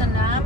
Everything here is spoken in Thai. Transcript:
สนาม